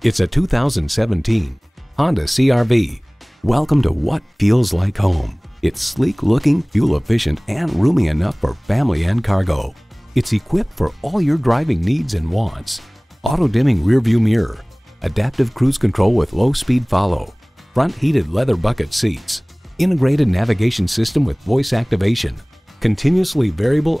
It's a 2017 Honda CRV. Welcome to what feels like home. It's sleek looking, fuel efficient, and roomy enough for family and cargo. It's equipped for all your driving needs and wants. Auto dimming rear view mirror, adaptive cruise control with low speed follow, front heated leather bucket seats, integrated navigation system with voice activation, continuously variable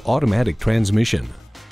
automatic transmission,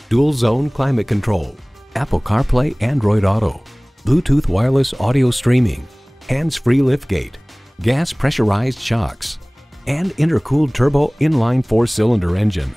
dual zone climate control, Apple CarPlay Android Auto, Bluetooth wireless audio streaming, hands-free liftgate, gas pressurized shocks, and intercooled turbo inline four-cylinder engine.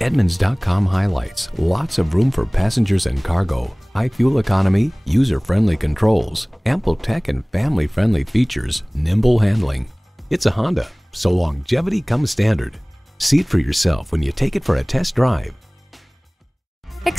Edmunds.com highlights lots of room for passengers and cargo, high fuel economy, user-friendly controls, ample tech and family-friendly features, nimble handling. It's a Honda, so longevity comes standard. See it for yourself when you take it for a test drive.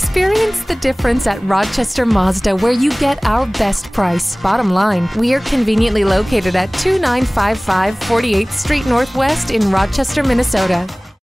Experience the difference at Rochester Mazda, where you get our best price. Bottom line, we are conveniently located at 2955 48th Street Northwest in Rochester, Minnesota.